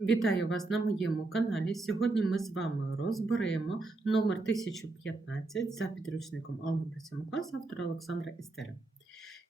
Вітаю вас на моєму каналі. Сьогодні ми з вами розберемо номер 1015 за підручником алгебри 7 класу автора Олександра Істера.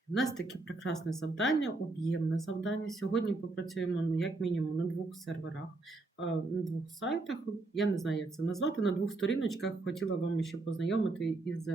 У нас таке прекрасне завдання, об'ємне завдання. Сьогодні попрацюємо ну, як мінімум на двох серверах, е, на двох сайтах. Я не знаю, як це назвати. На двох сторіночках хотіла вам ще познайомити із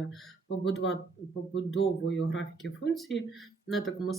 побудовою графіки функції на такому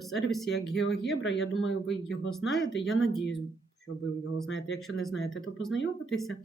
сервісі, як GeoGebra. Я думаю, ви його знаєте. Я надіюсь, що ви його знаєте. Якщо не знаєте, то познайомитися.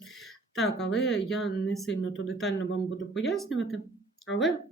Так, але я не сильно то детально вам буду пояснювати. Але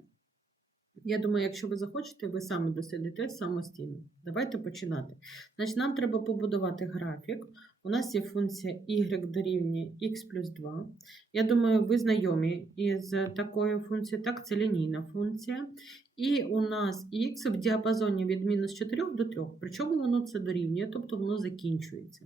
я думаю, якщо ви захочете, ви самі дослідите самостійно. Давайте починати. Значить, нам треба побудувати графік. У нас є функція y дорівнює x плюс 2. Я думаю, ви знайомі із такою функцією. Так, це лінійна функція. І у нас x в діапазоні від мінус 4 до 3. Причому воно це дорівнює, тобто воно закінчується.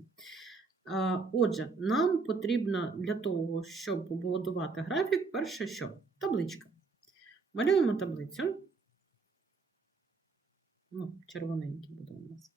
Отже, нам потрібно для того, щоб побудувати графік, перше що? Табличка. Малюємо таблицю. Ну, червоненький буде у нас.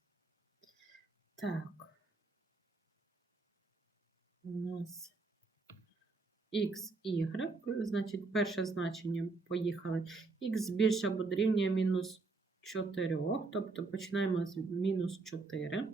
Так. У нас x, y, значить, перше значення поїхали. x більше або дорівнює мінус 4, тобто починаємо з мінус 4.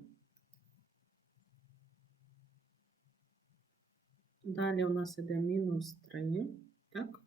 Далі у нас іде мінус 3, так?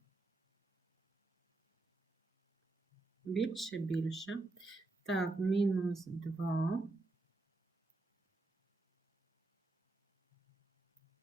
Більше, більше. Так, мінус 2.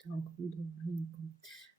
Так, довгенько.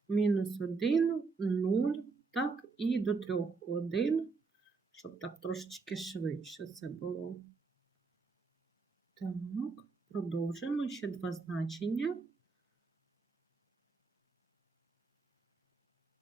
Мінус 1, 0, так, і до 3 1, щоб так трошечки швидше це було. Так, продовжуємо ще два значення.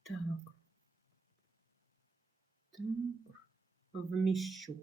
Так. Так, вміщу.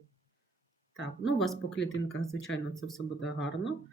Так, ну у вас по клітинках, звичайно, це все буде гарно.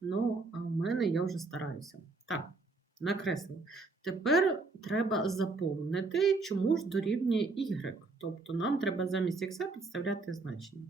Ну, а в мене я вже стараюся. Так, накреслив. Тепер треба заповнити, чому ж дорівнює y. Тобто нам треба замість x підставляти значення.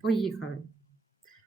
Поїхали.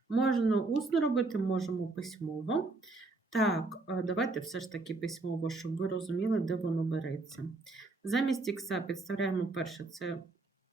Можна усно робити, можемо письмово. Так, е, давайте все ж таки письмово, щоб ви розуміли, де воно береться. Замість х підставляємо перше, це,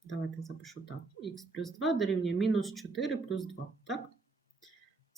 давайте запишу так, х плюс 2 дорівнює мінус 4 плюс 2, так?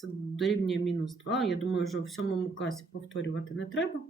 Це дорівнює мінус 2. Я думаю, що в сьомому класі повторювати не треба.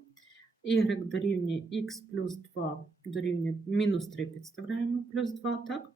y дорівнює х плюс 2 дорівнює мінус 3 підставляємо плюс 2, так?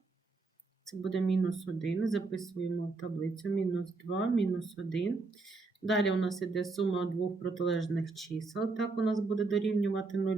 Це буде мінус 1. Записуємо в таблицю мінус 2, мінус 1. Далі у нас іде сума двох протилежних чисел. Так, у нас буде дорівнювати 0.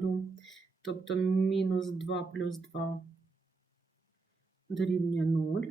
Тобто мінус 2 плюс 2 дорівнює 0.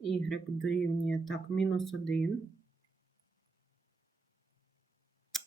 Y дорівнює так, мінус 1.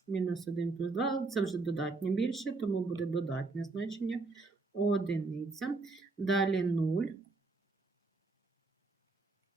Мінус 1 плюс 2, це вже додатнє більше, тому буде додатнє значення одиниця. Далі 0.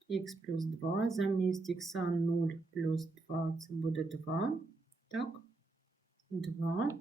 Х плюс 2, замість х 0 плюс 2, це буде 2. Так, 2.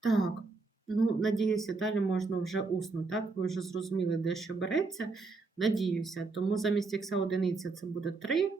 Так, ну, надіюся, далі можна вже усно, так? Ви вже зрозуміли, де що береться. Надіюся, тому замість х одиниця це буде 3,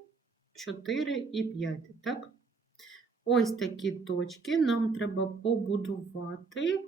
4 і 5, так? Ось такі точки нам треба побудувати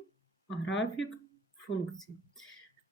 графік функцій.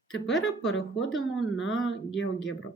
Тепер переходимо на GeoGebra.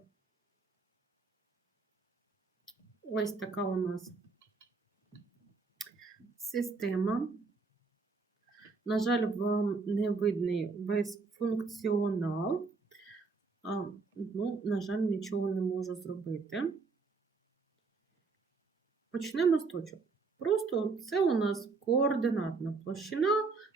Ось така у нас система. На жаль, вам не видний весь функціонал. Ну, на жаль, нічого не можу зробити. Почнемо з точок. Просто це у нас координатна площина.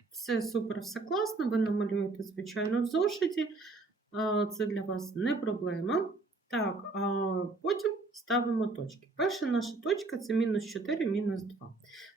Все супер, все класно. Ви намалюєте, звичайно, в зошиті. Це для вас не проблема. Так, а потім ставимо точки. Перша наша точка це мінус 4, мінус 2.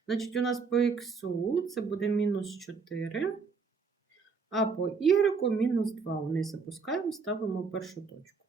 Значить, у нас по х це буде мінус 4, а по y мінус 2. Вниз запускаємо, ставимо першу точку.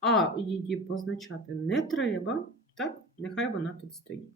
А її позначати не треба, так, нехай вона тут стоїть.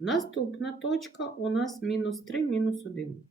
Наступна точка у нас мінус 3, мінус 1.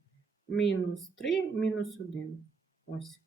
Мінус 3, мінус 1. Ось.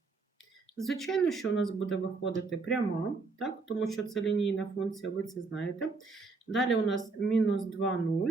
Звичайно, що у нас буде виходити пряма, так? тому що це лінійна функція, ви це знаєте. Далі у нас мінус 2, 0.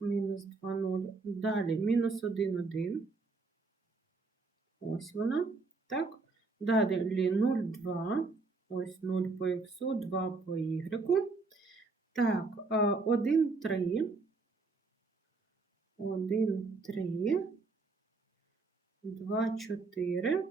Мінус 2, 0. Далі мінус 1, 1. Ось вона. Так. Далі 0, 2. Ось 0 по х, 2 по y. Так, 1, 3. 1, 3. 2, 4.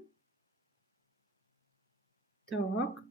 Так.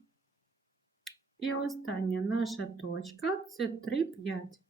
І остання наша точка це 3, 5.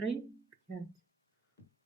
3, 5.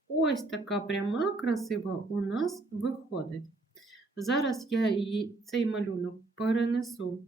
Ось така пряма красива у нас виходить. Зараз я її, цей малюнок перенесу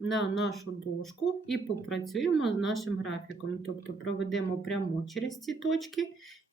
на нашу дошку і попрацюємо з нашим графіком. Тобто проведемо прямо через ці точки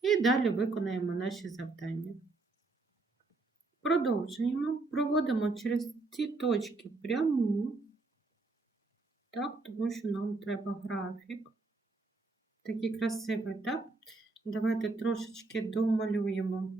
і далі виконаємо наші завдання. Продовжуємо, проводимо через ці точки пряму, так, тому що нам треба графік. Такий красивий, так? Давайте трошечки домалюємо,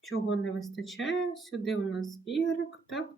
чого не вистачає. Сюди у нас Y, так?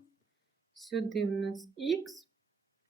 Сюди у нас X.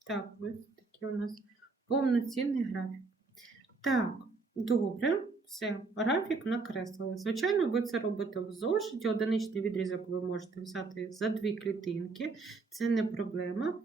Так, ось такий у нас повноцінний графік. Так, добре. Все, графік накреслили. Звичайно, ви це робите в зошиті. Одиничний відрізок ви можете взяти за дві клітинки, це не проблема.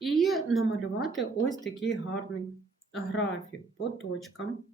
І намалювати ось такий гарний графік по точкам.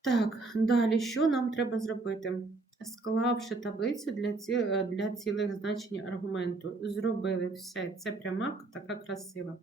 Так, далі, що нам треба зробити? Склавши таблицю для ці, для цілих значень аргументу, зробили все. Це пряма така красива.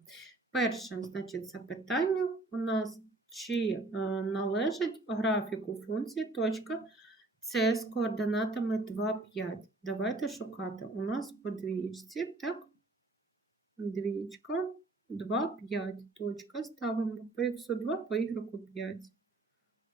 Перше, значить, запитання у нас чи е, належить графіку функції точка С з координатами 2, 5. Давайте шукати. У нас по двічці, так? Двічка, 2, 5. Точка. Ставимо по х 2, по y 5.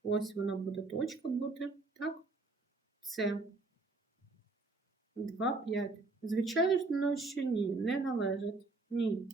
Ось вона буде точка бути, так? С. 2, 5. Звичайно, що ні, не належить. Ні.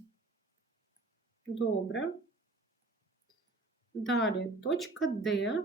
Добре. Далі точка D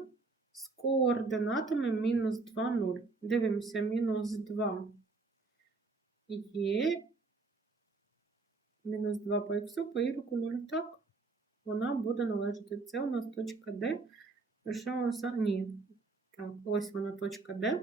з координатами мінус 2, 0. Дивимося, мінус 2 є. Мінус 2 по х, по y 0. Так, вона буде належати. Це у нас точка D. Лишаємо ні. Так, ось вона точка D.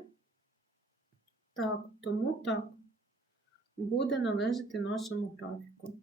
Так, тому так, буде належати нашому графіку.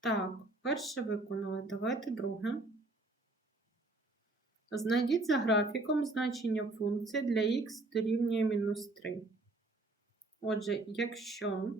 Так, перше виконали. Давайте друге. Знайдіть за графіком значення функції для х дорівнює мінус 3. Отже, якщо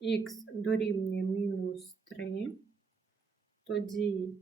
х дорівнює мінус 3, тоді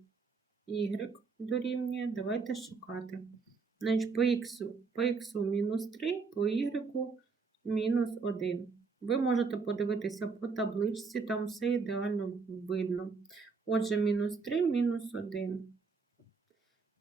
y дорівнює, давайте шукати. Значить, по х, по х мінус 3, по y мінус 1. Ви можете подивитися по табличці, там все ідеально видно. Отже, мінус 3, мінус 1.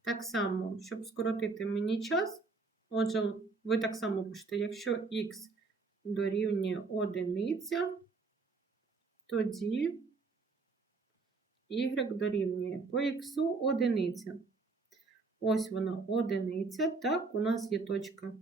Так само, щоб скоротити мені час, отже, ви так само пишете, якщо х дорівнює одиниця, тоді y дорівнює по х одиниця. Ось вона одиниця. Так, у нас є точка.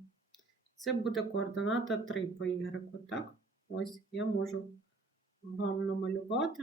Це буде координата 3 по y. Так, ось я можу вам намалювати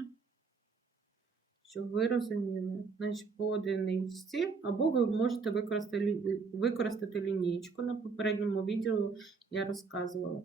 щоб ви розуміли. Значить, по одиничці, або ви можете використати використати лінійку. На попередньому відео я розказувала.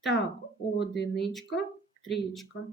Так, одиничка, трієчка.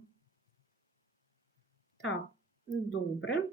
Так, добре.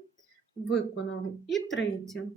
Виконали. І третє.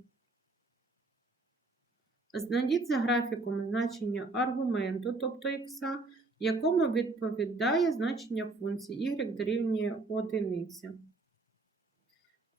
Знайдіть за графіком значення аргументу, тобто х, якому відповідає значення функції y дорівнює одиниця.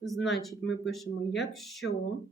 Значить, ми пишемо, якщо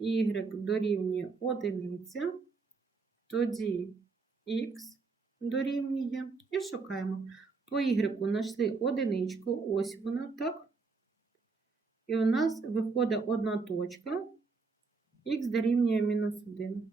y дорівнює одиниця, тоді х дорівнює і шукаємо. По y знайшли одиничку, ось вона, так? І у нас виходить одна точка, х дорівнює мінус 1.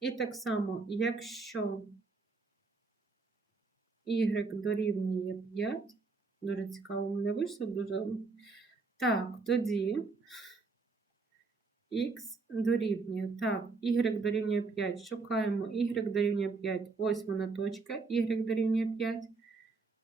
І так само, якщо y дорівнює 5, Дуже цікаво мене вийшло, дуже. Так, тоді Х дорівнює. Так, y дорівнює 5. Шукаємо y дорівнює 5. Ось вона точка, y дорівнює 5.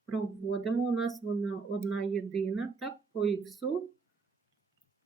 Проводимо. У нас вона одна єдина. Так, по х.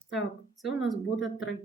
Так, це у нас буде 3.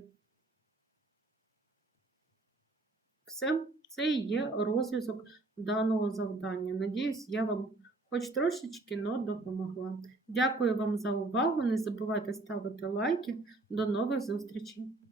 Все, це і є розв'язок даного завдання. Надіюсь, я вам хоч трошечки, но допомогла. Дякую вам за увагу. Не забувайте ставити лайки. До нових зустрічей!